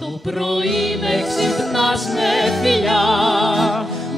Το πρωί με ξυπνάς με φιλιά.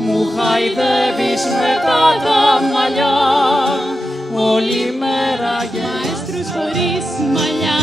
Μου χαϊδεύεις μετά τα μαλλιά όλη μέρα Μαέστρους χωρίς μαλλιά.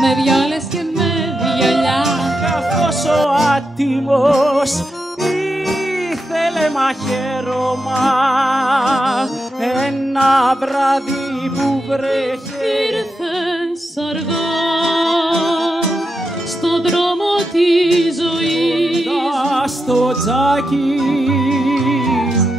Με βιόλες και με βιολιά καθώς ο άτιμος ήθελε μαχαίρωμα ένα βράδυ που βρέχε ήρθες στον δρόμο της ζωής. Τα στο τζάκι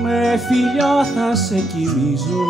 με φιλιά θα σε κοιμίζω